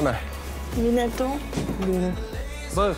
draga mea? Bine tu? Bă,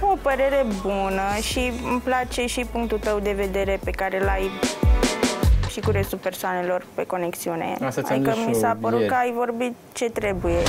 O părere bună și îmi place și punctul tău de vedere pe care l-ai și cu restul persoanelor pe conexiune. Asta ți-am adică zis și mi eu s-a părut ieri. că ai vorbit ce trebuie.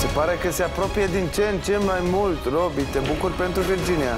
Se pare că se apropie din ce în ce mai mult, Robi. Te bucur pentru Virginia.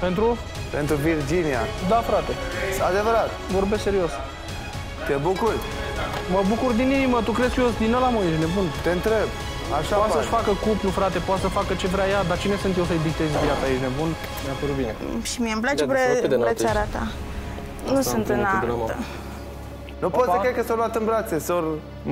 pentru? Pentru Virginia. Da, frate, Adevărat. vorbesc serios. Te bucur. Mă bucur din inimă, tu crezi că eu sunt din ăla, mă, ești nebun. Te întreb. Așa Poate pare. să-și facă cuplu, frate, poate să facă ce vrea ea, dar cine sunt eu să-i dictez viața, ești nebun? Mi-a părut bine. Și mie îmi place Ia, desfăcut de bră- înalt brățara ta. Nu sunt primit în drum, înaltă. Nu poți să Opa. crezi că s-au luat în brațe, s-au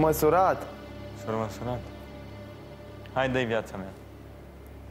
măsurat. S-a măsurat. Hai, dă viața mea.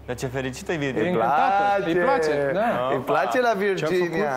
Dar ce fericită e E Virginia. încântată, îi place, da. Îi place la Virginia.